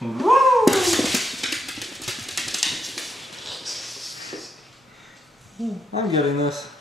Woo! I'm getting this.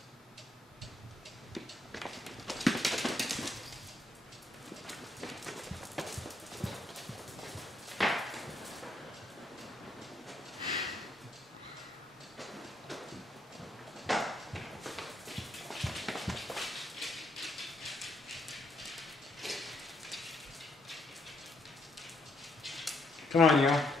Come on, you.